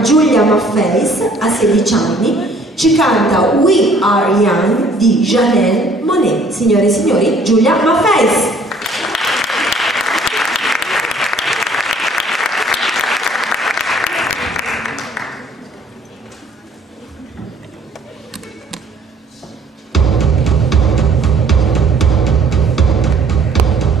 Giulia Maffeis, a 16 anni, ci canta We Are Young di Janelle Monet. Signore e signori, Giulia Maffeis!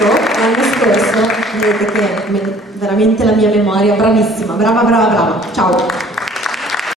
Expo l'anno scorso, vedete che veramente la mia memoria, bravissima, brava, brava, brava, ciao!